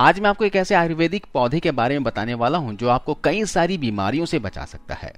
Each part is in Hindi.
आज मैं आपको एक ऐसे आयुर्वेदिक पौधे के बारे में बताने वाला हूँ, जो आपको कई सारी बीमारियों से बचा सकता है।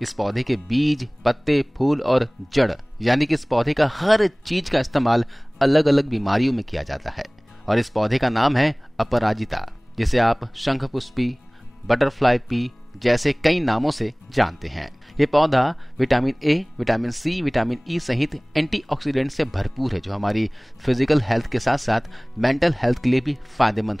इस पौधे के बीज, पत्ते, फूल और जड़, यानी कि इस पौधे का हर चीज़ का इस्तेमाल अलग अलग बीमारियों में किया जाता है। और इस पौधे का नाम है अपराजिता, जिसे आप शंख पुष्पी, बटरफ्लाई पी जैसे कई नामों से जानते हैं। ये पौधा vitamin A vitamin C vitamin E सहित एंटीऑक्सीडेंट से भरपूर है, जो हमारी फ़िज़िकल हेल्थ के साथ साथ मेंटल हेल्थ के लिए भी फ़ायदेमंद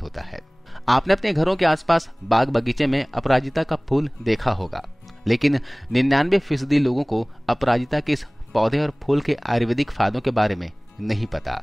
होता है। आपने अपने घरों के आसपास बाग बगीचे में अपराजिता का फूल देखा होगा, लेकिन निन्यानवे फ़ीसदी लोगों को अपराजिता के इस पौधे और फूल के आयुर्वेदिक फायदों के बारे में नहीं पता।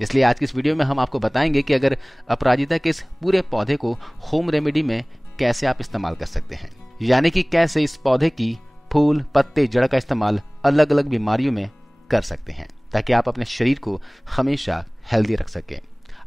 इसलिए आज की इस वीडियो में हम आपको बताएँगे कि अगर अपराजिता के इस पूरे पौधे को होम रेमेडी में कैसे आप इस्तेमाल कर सकते हैं। यानी कि कैसे इस पौधे की फूल, पत्ते, जड़ का इस्तेमाल अलग अलग बीमारियों में कर सकते हैं, ताकि आप अपने शरीर को हमेशा हेल्दी रख सकें।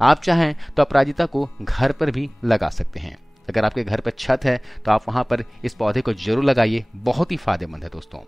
आप चाहें तो अपराजिता को घर पर भी लगा सकते हैं। अगर आपके घर पर छत है तो आप वहाँ पर इस पौधे को ज़रूर लगाइए। बहुत ही फ़ायदेमंद है दोस्तों।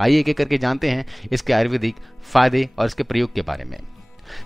आइए एक एक करके जानते हैं इसके आयुर्वेदिक फ़ायदे और इसके प्रयोग के बारे में।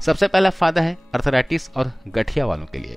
सबसे पहला फ़ायदा है अर्थराइटिस और गठिया वालों के लिए।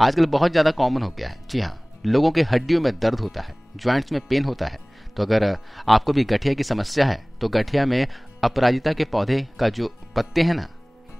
आजकल बहुत ज़्यादा कॉमन हो गया है। जी हाँ। लोगों के हड्डियों में दर्द होता है ज्वाइंट्स में पेन होता है। तो अगर आपको भी गठिया की समस्या है तो गठिया में अपराजिता के पौधे का जो पत्ते हैं ना,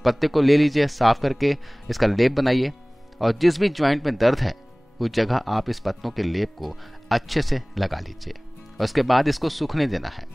पत्ते को ले लीजिए, साफ़ करके इसका लेप बनाइए। और जिस भी ज्वाइंट में दर्द है उस जगह आप इस पत्तों के लेप को अच्छे से लगा लीजिए। उसके बाद इसको सूखने देना है।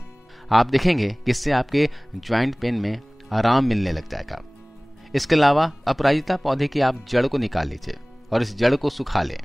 आप देखेंगे कि इससे आपके ज्वाइंट पेन में आराम मिलने लग जाएगा इसके अलावा अपराजिता पौधे की आप जड़ को निकाल लीजिए और इस जड़ को सुखा लें।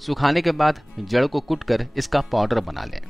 सुखाने के बाद जड़ को कुट कर इसका पाउडर बना लें।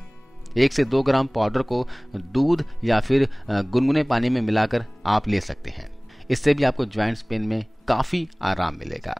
एक से दो ग्राम पाउडर को दूध या फिर गुनगुने पानी में मिलाकर आप ले सकते हैं। इससे भी आपको ज्वाइंट्स पेन में काफ़ी आराम मिलेगा।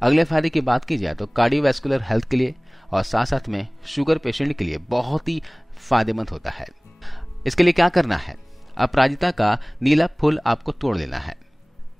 अगले फ़ायदे की बात की जाए तो कार्डियोवैस्कुलर हेल्थ के लिए और साथ साथ में शुगर पेशेंट के लिए बहुत ही फ़ायदेमंद होता है। इसके लिए क्या करना है? अपराजिता का नीला फूल आपको तोड़ लेना है।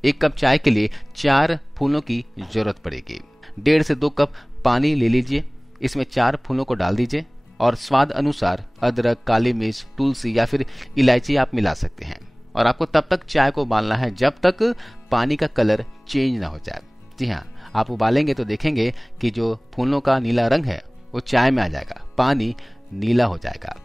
एक कप चाय के लिए चार फूलों की ज़रूरत पड़ेगी। डेढ़ से दो कप पानी ले लीजिए, इसमें चार फूलों को डाल दीजिए और स्वाद अनुसार अदरक, काली मिर्च, तुलसी या फिर इलायची आप मिला सकते हैं। और आपको तब तक चाय को उबालना है जब तक पानी का कलर चेंज ना हो जाए। जी हाँ आप उबालेंगे तो देखेंगे कि जो फूलों का नीला रंग है, वो चाय में आ जाएगा। पानी नीला हो जाएगा।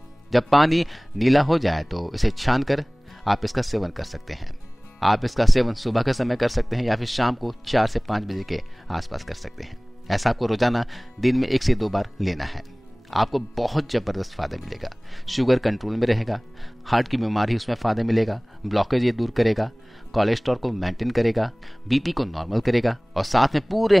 जब पानी नीला हो जाए तो इसे छान कर आप इसका सेवन कर सकते हैं। आप इसका सेवन सुबह के समय कर सकते हैं या फिर शाम को चार से पाँच बजे के आसपास कर सकते हैं। ऐसा आपको रोज़ाना दिन में एक से दो बार लेना है। आपको बहुत ज़बरदस्त फ़ायदा मिलेगा। शुगर कंट्रोल में रहेगा, हार्ट की बीमारी उसमें फ़ायदा मिलेगा, ब्लॉकेज ये दूर करेगा, कोलेस्ट्रॉल को मेंटेन करेगा, बीपी को नॉर्मल करेगा और साथ में पूरे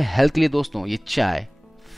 हेल्थ के लिए दोस्तों ये चाय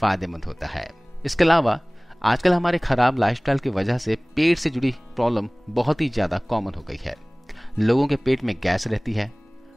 फ़ायदेमंद होता है। इसके अलावा आजकल हमारे खराब लाइफस्टाइल की वजह से पेट से जुड़ी प्रॉब्लम बहुत ही ज़्यादा कॉमन हो गई है। लोगों के पेट में गैस रहती है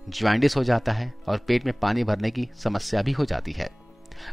ज्वाइंटिस हो जाता है और पेट में पानी भरने की समस्या भी हो जाती है।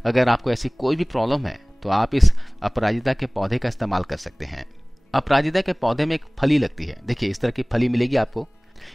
अगर आपको ऐसी कोई भी प्रॉब्लम है तो आप इस अपराजिता के पौधे का इस्तेमाल कर सकते हैं। अपराजिता के पौधे में एक फली लगती है। देखिए, इस तरह की फली मिलेगी आपको।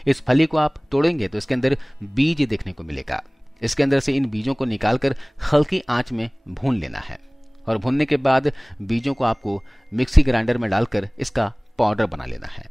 इस फली को आप तोड़ेंगे तो इसके अंदर बीज देखने को मिलेगा। इसके अंदर से इन बीजों को निकालकर हल्की आँच में भून लेना है। और भूनने के बाद बीजों को आपको मिक्सी ग्राइंडर में डालकर इसका पाउडर बना लेना है।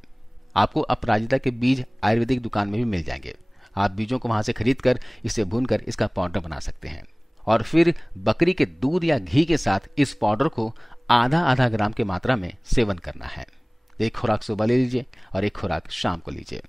आपको अपराजिता के बीज आयुर्वेदिक दुकान में भी मिल जाएँगे। आप बीजों को वहाँ से खरीद कर इसे भूनकर इसका पाउडर बना सकते हैं। और फिर बकरी के दूध या घी के साथ इस पाउडर को आधा आधा ग्राम की मात्रा में सेवन करना है। एक खुराक सुबह ले लीजिए और एक खुराक शाम को लीजिए।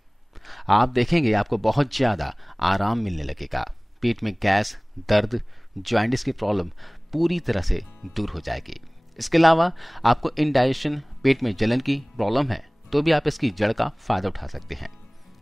आप देखेंगे आपको बहुत ज़्यादा आराम मिलने लगेगा। पेट में गैस, दर्द ज्वाइंटिस की प्रॉब्लम पूरी तरह से दूर हो जाएगी। इसके अलावा आपको इनडाइजेशन पेट में जलन की प्रॉब्लम है तो भी आप इसकी जड़ का फ़ायदा उठा सकते हैं।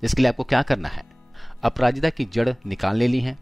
इसके लिए आपको क्या करना है? अपराजिता की जड़ निकाल लेनी है।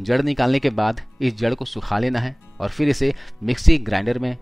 जड़ निकालने के बाद इस जड़ को सुखा लेना है और फिर इसे मिक्सी ग्राइंडर में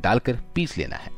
डालकर पीस लेना है।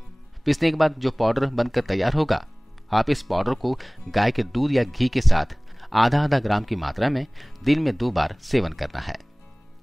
पीसने के बाद जो पाउडर बनकर तैयार होगा, आप इस पाउडर को गाय के दूध या घी के साथ आधा आधा ग्राम की मात्रा में दिन में दो बार सेवन करना है।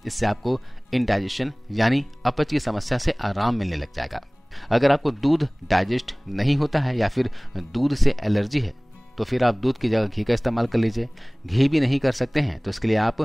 इससे आपको इनडाइजेशन यानी अपच की समस्या से आराम मिलने लग जाएगा। अगर आपको दूध डाइजेस्ट नहीं होता है या फिर दूध से एलर्जी है तो फिर आप दूध की जगह घी का इस्तेमाल कर लीजिए। घी भी नहीं कर सकते हैं तो इसके लिए आप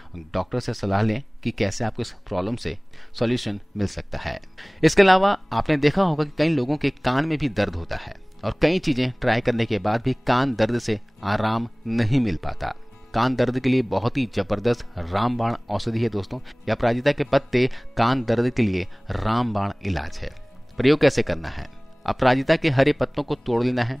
डॉक्टर से सलाह लें कि कैसे आपको इस प्रॉब्लम से सॉल्यूशन मिल सकता है। इसके अलावा आपने देखा होगा कि कई लोगों के कान में भी दर्द होता है और कई चीज़ें ट्राई करने के बाद भी कान दर्द से आराम नहीं मिल पाता। कान दर्द के लिए बहुत ही ज़बरदस्त रामबाण औषधि है दोस्तों। यह अपराजिता के पत्ते कान दर्द के लिए रामबाण इलाज है। प्रयोग कैसे करना है? अपराजिता के हरे पत्तों को तोड़ लेना है।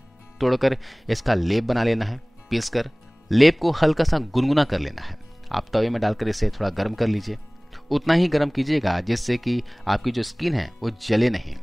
तोड़कर इसका लेप बना लेना है पीसकर लेप को हल्का सा गुनगुना कर लेना है। आप तवे में डालकर इसे थोड़ा गर्म कर लीजिए। उतना ही गर्म कीजिएगा, जिससे कि आपकी जो स्किन है, वो जले नहीं।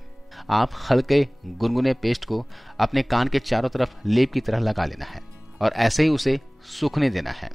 आप हल्के गुनगुने पेस्ट को अपने कान के चारों तरफ़ लेप की तरह लगा लेना है और ऐसे ही उसे सूखने देना है।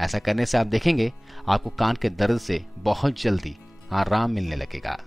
ऐसा करने से आप देखेंगे, आपको कान के दर्द से बहुत जल्दी आराम मिलने लगेगा।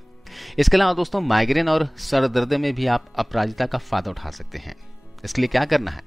इसके अलावा दोस्तों, माइग्रेन और सर दर्द में भी आप अपराजिता का फ़ायदा उठा सकते हैं। इसके लिए क्या करना है?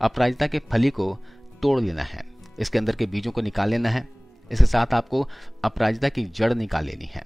अपराजिता के फली को तोड़ लेना है। इसके अंदर के बीजों को निकाल लेना है। इसके साथ आपको अपराजिता की जड़ निकाल लेनी है।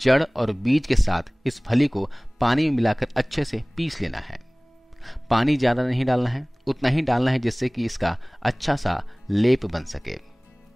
जड़ और बीज के साथ इस फली को पानी में मिलाकर अच्छे से पीस लेना है। पानी ज़्यादा नहीं डालना है, उतना ही डालना है जिससे कि इसका अच्छा सा लेप बन सके।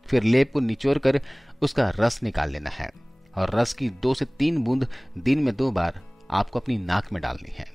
फिर लेप को निचोड़ कर उसका रस निकाल लेना है। और रस की दो से तीन बूंद दिन में दो बार आपको अपनी नाक में डालनी है।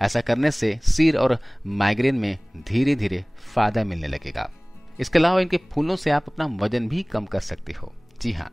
ऐसा करने से सिर और माइग्रेन में धीरे धीरे फ़ायदा मिलने लगेगा। इसके अलावा इनके फूलों से आप अपना वज़न भी कम कर सकते हो। जी हाँ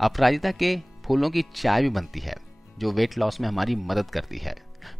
अपराजिता के फूलों की चाय भी बनती है, जो वेट लॉस में हमारी मदद करती है।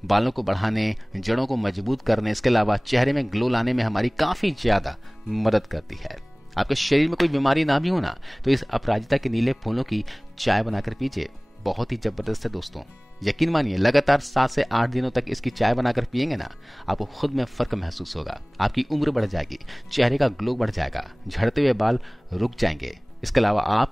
बालों को बढ़ाने, जड़ों को मज़बूत करने, इसके अलावा चेहरे में ग्लो लाने में हमारी काफ़ी ज़्यादा मदद करती है। आपके शरीर में कोई बीमारी ना भी हो ना तो इस अपराजिता के नीले फूलों की चाय बनाकर पीजिए। बहुत ही ज़बरदस्त है दोस्तों। यकीन मानिए, लगातार सात से आठ दिनों तक इसकी चाय बनाकर पियेंगे ना, आपको खुद में फ़र्क महसूस होगा। आपकी उम्र बढ़ जाएगी, चेहरे का ग्लो बढ़ जाएगा, झड़ते हुए बाल रुक जाएँगे। इसके अलावा आप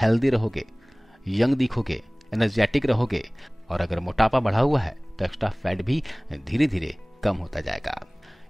हेल्दी रहोगे यंग दिखोगे एनर्जेटिक रहोगे और अगर मोटापा बढ़ा हुआ है तो एक्स्ट्रा फैट भी धीरे धीरे कम होता जाएगा।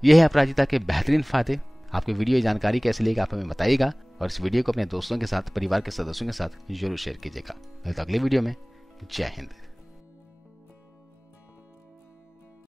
यह है अपराजिता के बेहतरीन फ़ायदे। आपको वीडियो जानकारी कैसे लेगा, आप हमें बताइएगा और इस वीडियो को अपने दोस्तों के साथ, परिवार के सदस्यों के साथ ज़रूर शेयर कीजिएगा। मिलता अगले वीडियो में। जय हिंद।